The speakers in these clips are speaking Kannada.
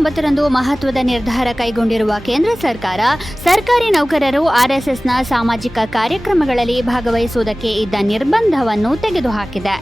ಒಂಬತ್ತರಂದು ಮಹತ್ವದ ನಿರ್ಧಾರ ಕೈಗೊಂಡಿರುವ ಕೇಂದ್ರ ಸರ್ಕಾರ, ಸರ್ಕಾರಿ ನೌಕರರು ಆರ್ಎಸ್ಎಸ್ನ ಸಾಮಾಜಿಕ ಕಾರ್ಯಕ್ರಮಗಳಲ್ಲಿ ಭಾಗವಹಿಸುವುದಕ್ಕೆ ಇದ್ದ ನಿರ್ಬಂಧವನ್ನು ತೆಗೆದುಹಾಕಿದೆ.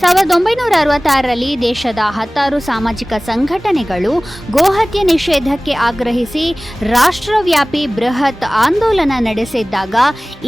ಸಾವಿರದ ಒಂಬೈನೂರ ಅರವತ್ತಾರರಲ್ಲಿ ದೇಶದ ಹತ್ತಾರು ಸಾಮಾಜಿಕ ಸಂಘಟನೆಗಳು ಗೋಹತ್ಯೆ ನಿಷೇಧಕ್ಕೆ ಆಗ್ರಹಿಸಿ ರಾಷ್ಟ್ರವ್ಯಾಪಿ ಬೃಹತ್ ಆಂದೋಲನ ನಡೆಸಿದ್ದಾಗ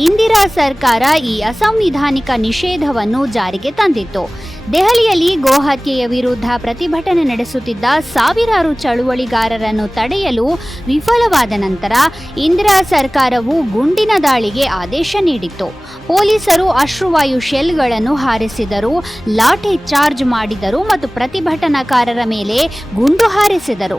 ಇಂದಿರಾ ಸರ್ಕಾರ ಈ ಅಸಂವಿಧಾನಿಕ ನಿಷೇಧವನ್ನು ಜಾರಿಗೆ ತಂದಿತ್ತು. ದೆಹಲಿಯಲ್ಲಿ ಗೋಹತ್ಯೆಯ ವಿರುದ್ಧ ಪ್ರತಿಭಟನೆ ನಡೆಸುತ್ತಿದ್ದ ಸಾವಿರಾರು ಚಳುವಳಿಗಾರರನ್ನು ತಡೆಯಲು ವಿಫಲವಾದ ನಂತರ ಇಂದಿರಾ ಸರ್ಕಾರವು ಗುಂಡಿನ ದಾಳಿಗೆ ಆದೇಶ ನೀಡಿತ್ತು. ಪೊಲೀಸರು ಅಶ್ರುವಾಯು ಶೆಲ್ಗಳನ್ನು ಹಾರಿಸಿದರು, ಲಾಠಿ ಚಾರ್ಜ್ ಮಾಡಿದರು ಮತ್ತು ಪ್ರತಿಭಟನಾಕಾರರ ಮೇಲೆ ಗುಂಡು ಹಾರಿಸಿದರು.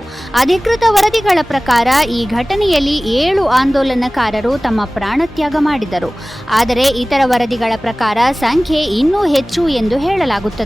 ಅಧಿಕೃತ ವರದಿಗಳ ಪ್ರಕಾರ ಈ ಘಟನೆಯಲ್ಲಿ ಏಳು ಆಂದೋಲನಕಾರರು ತಮ್ಮ ಪ್ರಾಣತ್ಯಾಗ ಮಾಡಿದರು. ಆದರೆ ಇತರ ವರದಿಗಳ ಪ್ರಕಾರ ಸಂಖ್ಯೆ ಇನ್ನೂ ಹೆಚ್ಚು ಎಂದು ಹೇಳಲಾಗುತ್ತದೆ.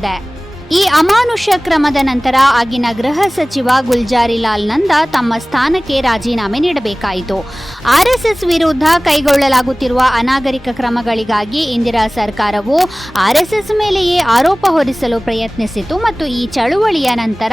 ಈ ಅಮಾನುಷ್ಯ ಕ್ರಮದ ನಂತರ ಆಗಿನ ಗೃಹ ಸಚಿವ ಗುಲ್ಜಾರಿಲಾಲ್ ನಂದ ತಮ್ಮ ಸ್ಥಾನಕ್ಕೆ ರಾಜೀನಾಮೆ ನೀಡಬೇಕಾಯಿತು. ಆರ್ಎಸ್ಎಸ್ ವಿರುದ್ಧ ಕೈಗೊಳ್ಳಲಾಗುತ್ತಿರುವ ಅನಾಗರಿಕ ಕ್ರಮಗಳಿಗಾಗಿ ಇಂದಿರಾ ಸರ್ಕಾರವು ಆರ್ಎಸ್ಎಸ್ ಮೇಲೆಯೇ ಆರೋಪ ಹೊರಿಸಲು ಪ್ರಯತ್ನಿಸಿತು ಮತ್ತು ಈ ಚಳುವಳಿಯ ನಂತರ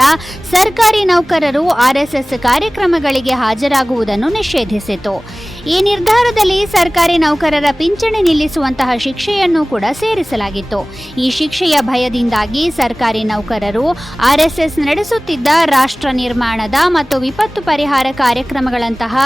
ಸರ್ಕಾರಿ ನೌಕರರು ಆರ್ಎಸ್ಎಸ್ ಕಾರ್ಯಕ್ರಮಗಳಿಗೆ ಹಾಜರಾಗುವುದನ್ನು ನಿಷೇಧಿಸಿತು. ಈ ನಿರ್ಧಾರದಲ್ಲಿ ಸರ್ಕಾರಿ ನೌಕರರ ಪಿಂಚಣಿ ನಿಲ್ಲಿಸುವಂತಹ ಶಿಕ್ಷೆಯನ್ನು ಕೂಡ ಸೇರಿಸಲಾಗಿತ್ತು. ಈ ಶಿಕ್ಷೆಯ ಭಯದಿಂದಾಗಿ ಸರ್ಕಾರಿ ನೌಕರರು ಆರ್ಎಸ್ಎಸ್ ನಡೆಸುತ್ತಿದ್ದ ರಾಷ್ಟ್ರ ನಿರ್ಮಾಣದ ಮತ್ತು ವಿಪತ್ತು ಪರಿಹಾರ ಕಾರ್ಯಕ್ರಮಗಳಂತಹ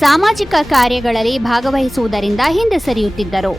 ಸಾಮಾಜಿಕ ಕಾರ್ಯಗಳಲ್ಲಿ ಭಾಗವಹಿಸುವುದರಿಂದ ಹಿಂದೆ ಸರಿಯುತ್ತಿದ್ದರು.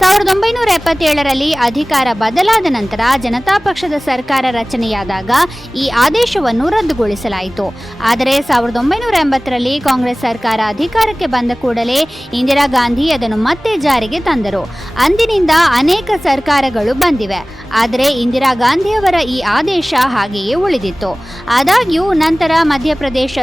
ಸಾವಿರದ ಒಂಬೈನೂರ ಎಪ್ಪತ್ತೇಳರಲ್ಲಿ ಅಧಿಕಾರ ಬದಲಾದ ನಂತರ ಜನತಾ ಪಕ್ಷದ ಸರ್ಕಾರ ರಚನೆಯಾದಾಗ ಈ ಆದೇಶವನ್ನು ರದ್ದುಗೊಳಿಸಲಾಯಿತು. ಆದರೆ ಸಾವಿರದ ಒಂಬೈನೂರ ಎಂಬತ್ತರಲ್ಲಿ ಕಾಂಗ್ರೆಸ್ ಸರ್ಕಾರ ಅಧಿಕಾರಕ್ಕೆ ಬಂದ ಕೂಡಲೇ ಇಂದಿರಾ ಗಾಂಧಿ ಅದನ್ನು ಮತ್ತೆ ಜಾರಿಗೆ ತಂದರು. ಅಂದಿನಿಂದ ಅನೇಕ ಸರ್ಕಾರಗಳು ಬಂದಿವೆ. ಆದರೆ ಇಂದಿರಾ ಗಾಂಧಿಯವರ ಈ ಆದೇಶ ಹಾಗೆಯೇ ಉಳಿದಿತ್ತು. ಆದಾಗ್ಯೂ ನಂತರ ಮಧ್ಯಪ್ರದೇಶ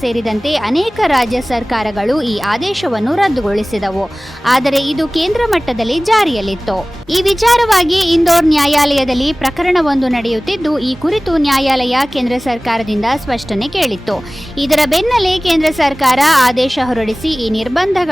ಸೇರಿದಂತೆ ಅನೇಕ ರಾಜ್ಯ ಸರ್ಕಾರಗಳು ಈ ಆದೇಶವನ್ನು ರದ್ದುಗೊಳಿಸಿದವು. ಆದರೆ ಇದು ಕೇಂದ್ರ ಮಟ್ಟದಲ್ಲಿ ಜಾರಿಯಲ್ಲಿತ್ತು. ಈ ವಿಚಾರವಾಗಿ ಇಂದೋರ್ ನ್ಯಾಯಾಲಯದಲ್ಲಿ ಪ್ರಕರಣವೊಂದು ನಡೆಯುತ್ತಿದ್ದು, ಈ ಕುರಿತು ನ್ಯಾಯಾಲಯ ಕೇಂದ್ರ ಸರ್ಕಾರದಿಂದ ಸ್ಪಷ್ಟನೆ ಕೇಳಿತ್ತು. ಇದರ ಬೆನ್ನಲ್ಲೇ ಕೇಂದ್ರ ಸರ್ಕಾರ ಆದೇಶ ಹೊರಡಿಸಿ ಈ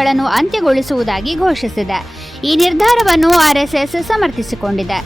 ನಿರ್ಬಂಧಗಳನ್ನು ಅಂತ್ಯಗೊಳಿಸುವುದಾಗಿ ಘೋಷಿಸಿದೆ. ಈ ನಿರ್ಧಾರವನ್ನು ಆರ್ಎಸ್ಎಸ್ ಸಮರ್ಥಿಸಿಕೊಂಡಿದೆ.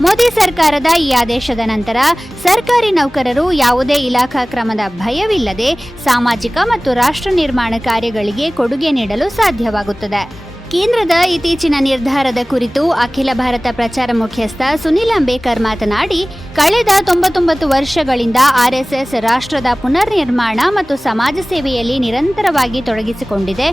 ಮೋದಿ ಸರ್ಕಾರದ ಈ ಆದೇಶದ ನಂತರ ಸರ್ಕಾರಿ ನೌಕರರು ಯಾವುದೇ ಇಲಾಖಾ ಕ್ರಮದ ಭಯವಿಲ್ಲದೆ ಸಾಮಾಜಿಕ ಮತ್ತು ರಾಷ್ಟ್ರ ನಿರ್ಮಾಣ ಕಾರ್ಯಗಳಿಗೆ ಕೊಡುಗೆ ನೀಡಲು ಸಾಧ್ಯವಾಗುತ್ತದೆ. ಕೇಂದ್ರದ ಇತ್ತೀಚಿನ ನಿರ್ಧಾರದ ಕುರಿತು ಅಖಿಲ ಭಾರತ ಪ್ರಚಾರ ಮುಖ್ಯಸ್ಥ ಸುನಿಲ್ ಅಂಬೇಕರ್ ಮಾತನಾಡಿ, ಕಳೆದ ತೊಂಬತ್ತೊಂಬತ್ತು ವರ್ಷಗಳಿಂದ ಆರ್ಎಸ್ಎಸ್ ರಾಷ್ಟ್ರದ ಪುನರ್ ನಿರ್ಮಾಣ ಮತ್ತು ಸಮಾಜ ಸೇವೆಯಲ್ಲಿ ನಿರಂತರವಾಗಿ ತೊಡಗಿಸಿಕೊಂಡಿದೆ.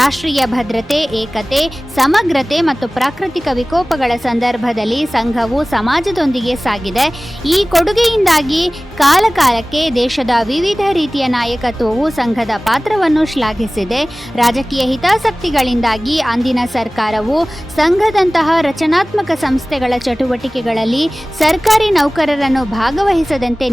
ರಾಷ್ಟ್ರೀಯ ಭದ್ರತೆ, ಏಕತೆ, ಸಮಗ್ರತೆ ಮತ್ತು ಪ್ರಾಕೃತಿಕ ವಿಕೋಪಗಳ ಸಂದರ್ಭದಲ್ಲಿ ಸಂಘವು ಸಮಾಜದೊಂದಿಗೆ ಸಾಗಿದೆ. ಈ ಕೊಡುಗೆಯಿಂದಾಗಿ ಕಾಲಕಾಲಕ್ಕೆ ದೇಶದ ವಿವಿಧ ರೀತಿಯ ನಾಯಕತ್ವವು ಸಂಘದ ಪಾತ್ರವನ್ನು ಶ್ಲಾಘಿಸಿದೆ. ರಾಜಕೀಯ ಹಿತಾಸಕ್ತಿಗಳಿಂದಾಗಿ ಅಂದಿನ ಸರ್ಕಾರವು ಸಂಘದಂತಹ ರಚನಾತ್ಮಕ ಸಂಸ್ಥೆಗಳ ಚಟುವಟಿಕೆಗಳಲ್ಲಿ ಸರ್ಕಾರಿ ನೌಕರರನ್ನು ಭಾಗವಹಿಸದಂತೆ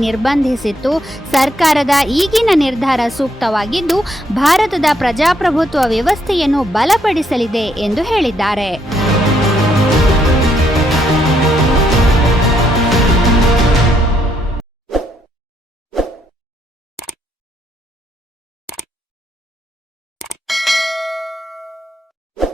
ನಿರ್ಬಂಧಿಸಿತ್ತು. ಸರ್ಕಾರದ ಈಗಿನ ನಿರ್ಧಾರ ಸೂಕ್ತವಾಗಿದ್ದು, ಭಾರತದ ಪ್ರಜಾಪ್ರಭುತ್ವ ವ್ಯವಸ್ಥೆಯನ್ನು ಬಲಪಡಿಸಲಿದೆ ಎಂದು ಹೇಳಿದ್ದಾರೆ.